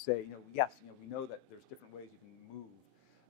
say you know yes you know we know that there's different ways you can move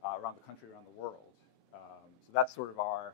uh, around the country around the world. Um, so that's sort of our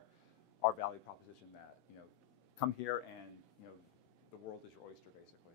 our value proposition that you know come here and you know the world is your oyster basically.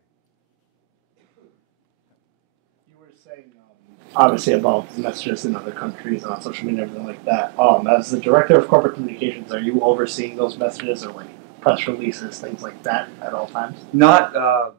You were saying, um, obviously, about messages in other countries and on social media and everything like that. Um, as the director of corporate communications, are you overseeing those messages or like press releases, things like that at all times? Not uh,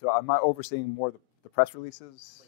so I'm not overseeing more the, the press releases.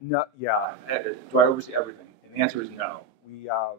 No, yeah. Uh, Do I oversee everything? And the answer is no. We um,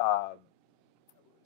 uh,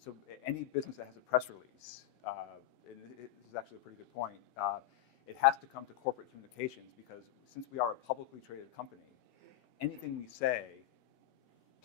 so any business that has a press release, uh, it, it, this is actually a pretty good point. Uh, it has to come to corporate communications because since we are a publicly traded company, anything we say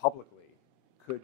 publicly could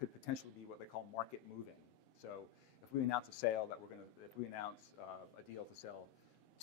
could potentially be what they call market moving. So if we announce a sale that we're going to, if we announce uh, a deal to sell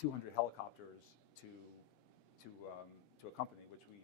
200 helicopters to to um, to a company, which we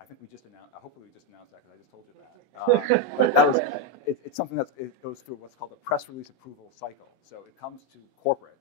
I think we just announced. Hopefully, we just announced that because I just told you that. Uh, but that was it, it's something that it goes through what's called a press release approval cycle. So it comes to corporate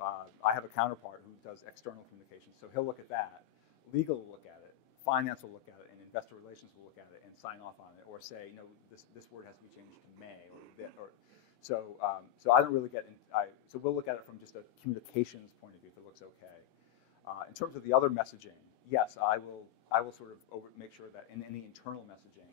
uh, I have a counterpart who does external communications, so he'll look at that. Legal will look at it, finance will look at it, and investor relations will look at it and sign off on it, or say, you know, this this word has to be changed to may, or, or so. Um, so I don't really get. In, I, so we'll look at it from just a communications point of view if it looks okay. Uh, in terms of the other messaging, yes, I will. I will sort of over, make sure that in any internal messaging,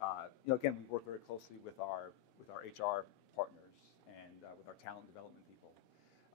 uh, you know, again, we work very closely with our with our HR partners and uh, with our talent development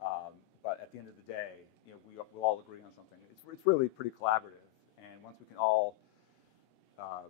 um, but at the end of the day, you know, we, we'll all agree on something. It's, it's really pretty collaborative. And once we can all uh,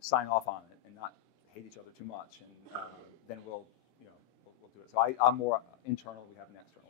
sign off on it and not hate each other too much, and uh, then we'll, you know, we'll, we'll do it. So I, am more internal. We have an external.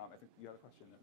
Um, I think you had a question. There.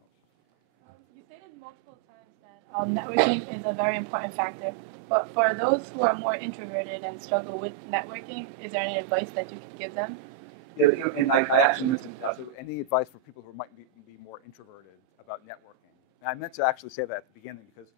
Um, you stated multiple times that um, networking is a very important factor. But for those who are more introverted and struggle with networking, is there any advice that you could give them? Yeah, and I, I actually mentioned uh, so any advice for people who might be, be more introverted about networking. And I meant to actually say that at the beginning because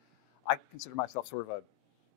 I consider myself sort of a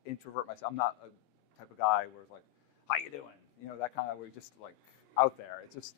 introvert myself. I'm not a type of guy where it's like, "How you doing?" You know, that kind of where you're just like out there. It's just,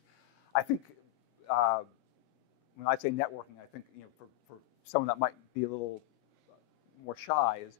I think uh, when I say networking, I think you know for, for someone that might be a little more shy is,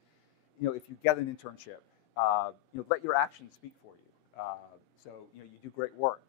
you know, if you get an internship, uh, you know, let your actions speak for you. Uh, so you know, you do great work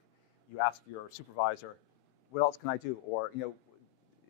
you ask your supervisor, what else can I do? Or, you know,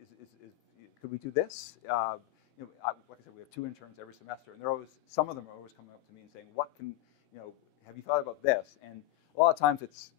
is, is, is could we do this? Uh, you know, I, like I said, we have two interns every semester, and they're always, some of them are always coming up to me and saying, what can, you know, have you thought about this? And a lot of times it's,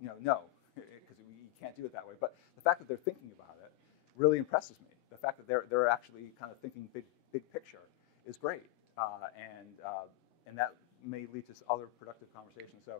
you know, no, because you can't do it that way. But fact that they're thinking about it really impresses me. The fact that they're, they're actually kind of thinking big, big picture is great. Uh, and, uh, and that may lead to other productive conversations. So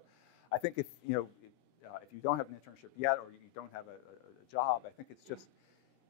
I think if, you know, uh, if you don't have an internship yet or you don't have a, a, a job, I think it's just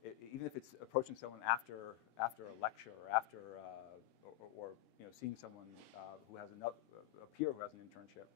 it, even if it's approaching someone after after a lecture or after uh, or, or, you know seeing someone uh, who has another a peer who has an internship,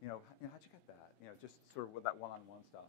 you know, you know how'd you get that? You know, just sort of with that one-on-one stuff.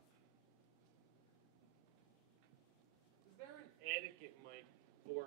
Is there an etiquette, Mike, for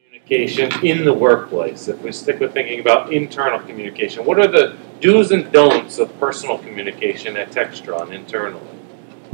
communication in the workplace, if we stick with thinking about internal communication, what are the do's and don'ts of personal communication at Textron internally?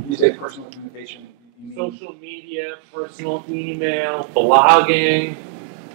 You say personal communication, you mean social media, personal email, blogging.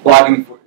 Blogging, for,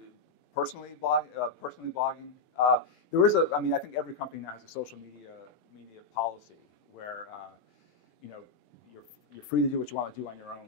personally blog, uh, personally blogging. Uh, there is a, I mean, I think every company now has a social media media policy where, uh, you know, you're you're free to do what you want to do on your own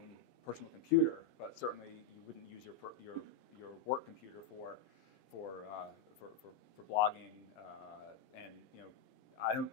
personal computer, but certainly you wouldn't use your your your work computer for for uh, for, for, for, blogging. Uh, and you know, I don't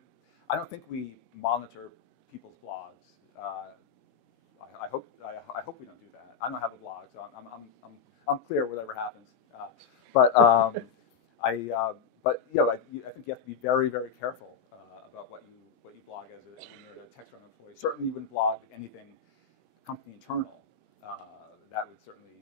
I don't think we monitor people's blogs. Uh, I, I, hope I, I, hope we don't do that. I don't have a blog, so I'm I'm I'm, I'm clear whatever happens. Uh, but um, I uh, but you know I, I, think you have to be very very careful uh, about what you what you blog as a, when you're a Textron employee. Certainly, you wouldn't blog anything company internal. Uh, that would certainly,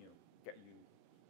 you know, get you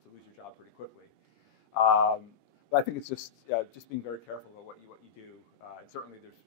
to lose your job pretty quickly. Um, but I think it's just uh, just being very careful about what you what you do. Uh, and certainly, there's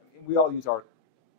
I mean, we all use our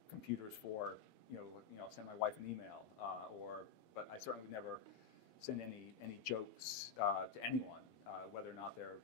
computers for you know you know send my wife an email uh, or but I certainly would never send any any jokes uh, to anyone, uh, whether or not they're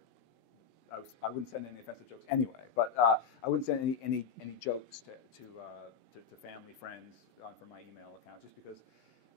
I, was, I wouldn't send any offensive jokes anyway, but uh, I wouldn't send any any, any jokes to to, uh, to, to family friends from my email account just because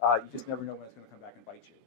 uh, you just never know when it's going to come back and bite you.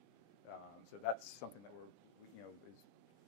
Um, so that's something that we're you know is,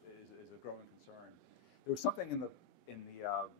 is, is a growing concern. There was something in the in the um,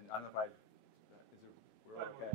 and I don't know if I is there, we're okay.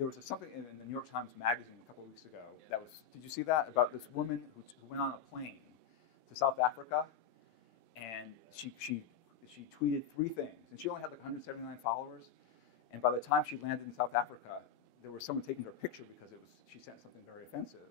There was a, something in, in the New York Times Magazine a couple of weeks ago that was. Did you see that about this woman who, who went on a plane to South Africa, and she she she tweeted three things, and she only had like 179 followers. And by the time she landed in South Africa, there was someone taking her picture because it was she sent something very offensive.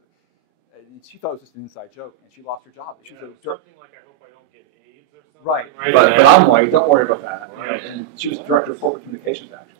And she thought it was just an inside joke, and she lost her job. She Yeah, was a something like I hope I don't get AIDS or something. right, Right. but, but I'm white. Don't worry about that. Right. And she was director of corporate communications actually.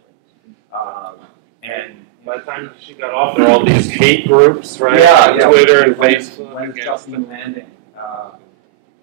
Um, and By the time she got off, there were all these hate groups, right? Yeah, On yeah. Twitter and when is- Facebook. When is against Justin landing? Uh,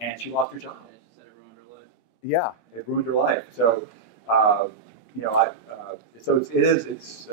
and she lost her job. Yeah, she said it ruined her life. Yeah, it ruined her life. So, uh, you know, I, uh, so it's, it is, it's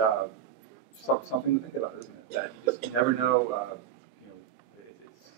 something to think about, isn't it? That you just never know, uh, you know, it, it's,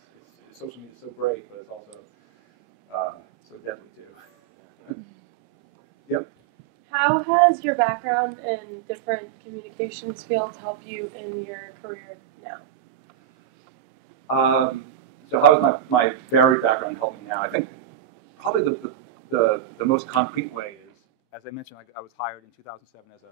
it's, social media is so great, but it's also uh, so deadly too. yep. How has your background in different communications fields helped you in your career now? Um, so how has my, my varied background helped me now? I think probably the, the, the, the most concrete way is, as I mentioned, I, I was hired in 2007 as a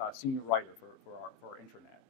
uh, senior writer for, for, our, for our intranet.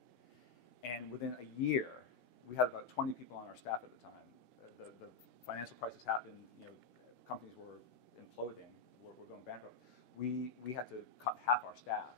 And within a year, we had about 20 people on our staff at the time. The, the, financial crisis happened, you know, companies were imploding, were, were going bankrupt. We, we had to cut half our staff.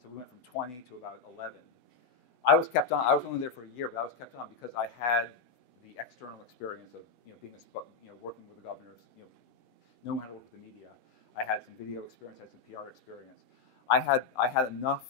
So we went from 20 to about 11. I was kept on. I was only there for a year, but I was kept on because I had the external experience of you know being a you know working with the governors, you know knowing how to work with the media. I had some video experience, I had some PR experience. I had I had enough.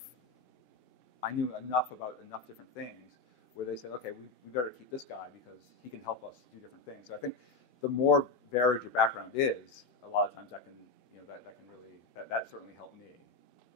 I knew enough about enough different things where they said, okay, we, we better keep this guy because he can help us do different things. So I think the more varied your background is, a lot of times that can you know that, that can really that, that certainly helped me.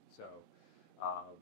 So um,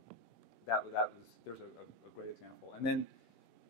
that that was there's a, a, a great example. And then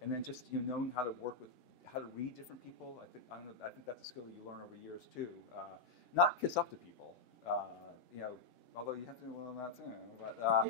and then just you know knowing how to work with how to read different people. I think I, know, I think that's a skill you learn over years too. Uh, not kiss up to people. Uh, you know, although you have to learn that too. But uh,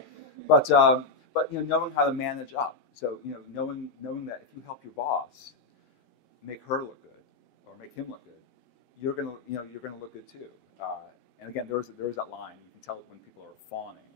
but um, but you know knowing how to manage up. So you know knowing knowing that if you help your boss make her look good or make him look good, you're gonna you know you're gonna look good too. Uh, and again, there is there is that line. You can tell when people are fawning,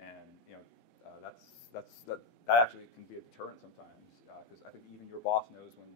and you know uh, that's that's that that actually can be a deterrent sometimes because I think even your boss knows when.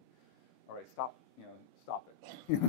All right, stop. You know, stop it.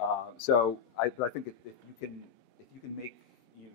um, so I, but I think if, if you can if you can make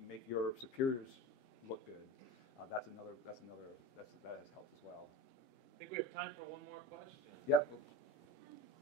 make your superiors look good, uh, that's another that's another that's that has helped as well. I think we have time for one more question. Yep. Um,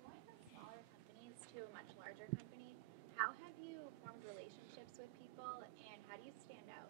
going from smaller companies to a much larger company, how have you formed relationships with people and how do you stand out?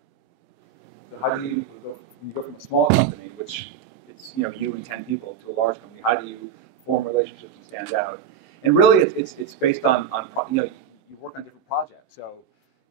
So how do you go, you go from a small company, which it's you know you and ten people, to a large company? How do you form relationships and stand out? And really, it's it's, it's based on on pro- you know you work on different projects. So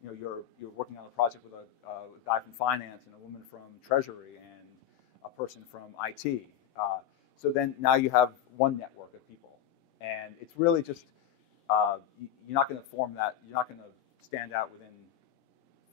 you know you're you're working on a project with a, uh, a guy from finance and a woman from treasury and a person from IT. Uh, so then now you have one network of people, and it's really just uh, you, you're not going to form that. You're not going to stand out within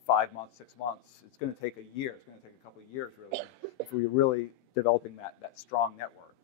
five months, six months. It's going to take a year. It's going to take a couple of years really before you're really developing that that strong network.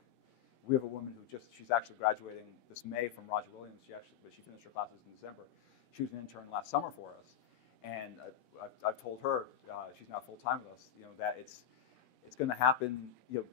We have a woman who just she's actually graduating this May from Roger Williams. She actually but she finished her classes in December. She was an intern last summer for us, and I've, I've told her uh, she's now full time with us. You know that it's it's going to happen. You know,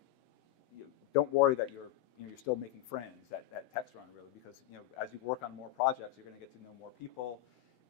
you don't worry that you're you know you're still making friends at, at Textron really because you know as you work on more projects you're going to get to know more people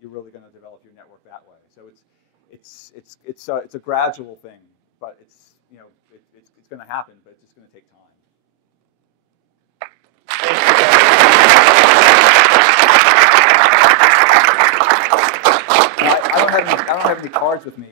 you're really going to develop your network that way so it's it's it's it's a, it's a gradual thing but it's you know it, it's, it's going to happen but it's just going to take time And I, don't have any I don't have any cards with me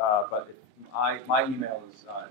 uh, but I, my email is uh,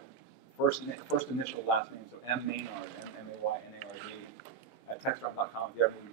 first, first initial, last name, so M Maynard, M A Y N A R D, at textron.com. If you have any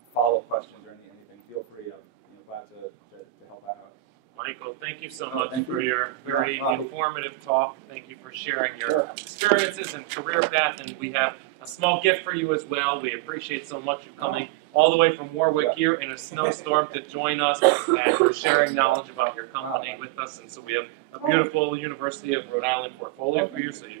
follow-up questions or any, anything, feel free. I'm you know, glad to, to, to help out. Michael, thank you so Oh, much for you. your very informative talk. Thank you for sharing your Sure. experiences and career path. And we have a small gift for you as well. We appreciate so much you coming all the way from Warwick here in a snowstorm to join us and for sharing knowledge about your company with us. And so we have a beautiful University of Rhode Island portfolio for you, so you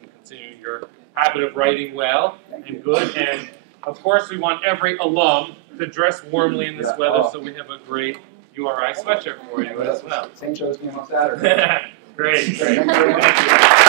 can continue your habit of writing well and good. And of course, we want every alum to dress warmly in this weather, Oh. so we have a great URI sweatshirt for you as well. St. Joe's game on Saturday. Great. Great.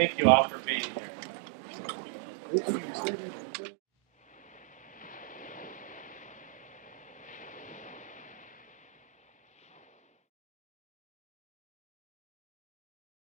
Thank you all for being here.